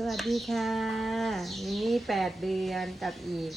สวัสดีค่ะมินี่แปดเดือนกับอีก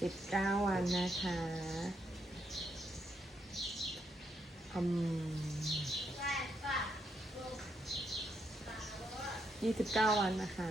สิบเก้าวันนะคะอืมยี่สิบเก้าวันนะคะ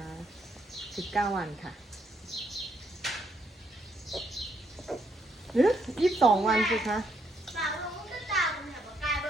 สิบเก้าวันค่ะเฮ้ยยี่สิบสองวันสิคะ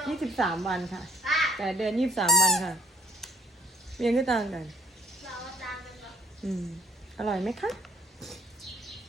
ยี่สิบสามวันค่ะแปดเดือนยี่สิบสามวันค่ะเรียนก็ต่างกัน อืม อร่อยไหมคะ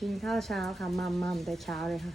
กินข้าวเช้าค่ะ มัมมัมแต่เช้าเลยค่ะ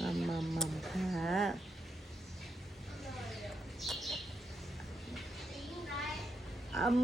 มัมมัมมัมค่ะอัม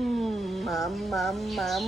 มัมมัมมัม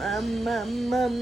มัมมัมมัม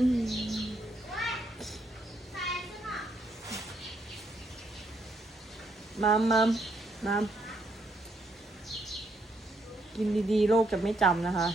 มัมมัมมัมกินดีๆ โลกจะไม่จำนะคะ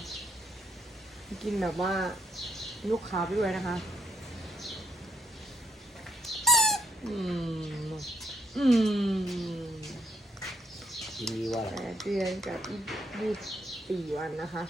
กินแบบว่าลูกค้าไปด้วยนะคะ อืม อืมกินดีว่าอะไรแปดเดือนกับอีกยี่สิบสี่วันนะคะ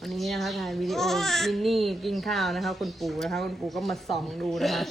วันนี้นะคะถ่ายวิดีโอมินนี่กินข้าวนะคะ คุณปู่นะคะ คุณปู่ก็มาส่องดูนะคะ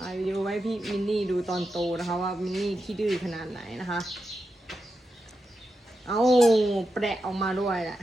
ถ่ายวิดีโอไว้พี่มินนี่ดูตอนโตนะคะ ว่ามินนี่ขี้ดื้อขนาดไหนนะคะ เอาแปะออกมาด้วยแหละ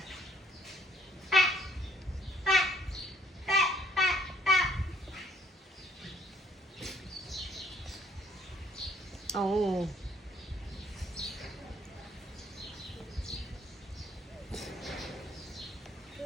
เอา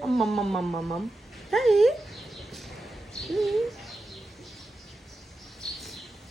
มัมมัมมัมมัมมัมมัมใช่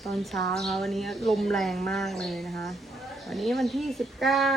ตอนเช้าค่ะวันนี้ลมแรงมากเลยนะคะ วันนี้วันที่สิบเก้า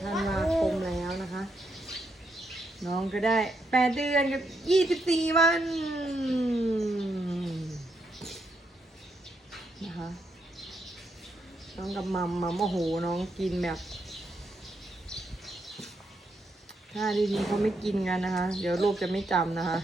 ธันวาคมแล้วนะคะ น้องก็ได้แปดเดือนกับยี่สิบสี่วันนะคะน้องกับมัมมัมโอ้โห น้องกินแบบ ถ้าดีๆเขาไม่กินกันนะคะ เดี๋ยวโลกจะไม่จำนะคะ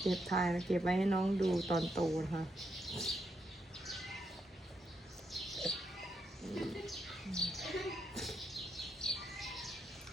เก็บถ่ายเก็บไว้ให้น้องดูตอนโตนะคะ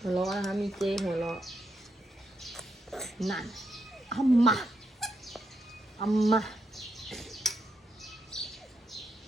หัวเราะนะคะมีเจ๊หัวเราะนั่นอัมมาอัมมา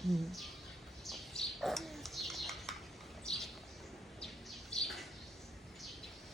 อืม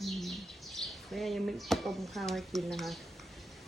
อืมแม่ยังไม่ต้มข้าวให้กินนะคะ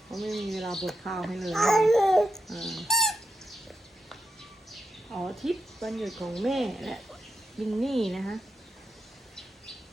เพราะไม่มีเวลาบดข้าวให้เลยนะคะอ่าอ๋อทริปวันหยุดของแม่และบินนี่นะคะ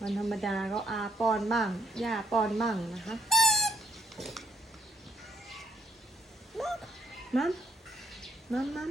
วันธรรมดาก็อาป้อนบ้างย่าป้อนบ้างนะคะมัมมัมมัม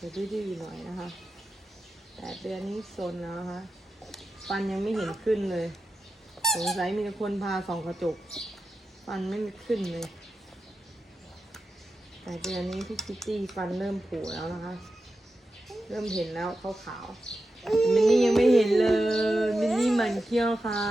จะดื้อๆหน่อยนะคะ แต่เดือนนี้ซนแล้วนะคะฟันยังไม่เห็นขึ้นเลย สงสัยมีแต่คนพาส่องกระจก ฟันไม่มีขึ้นเลย แต่เดือนนี้พี่คิตตี้ฟันเริ่มผุแล้วนะคะ เริ่มเห็นแล้วขาวขาวมินนี่ยังไม่เห็นเลย มินนี่หมันเที่ยวค่ะ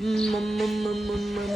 มมัมมัมมัมมัมมัม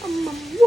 มัมมัมไว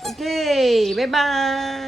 โอเค บ๊ายบาย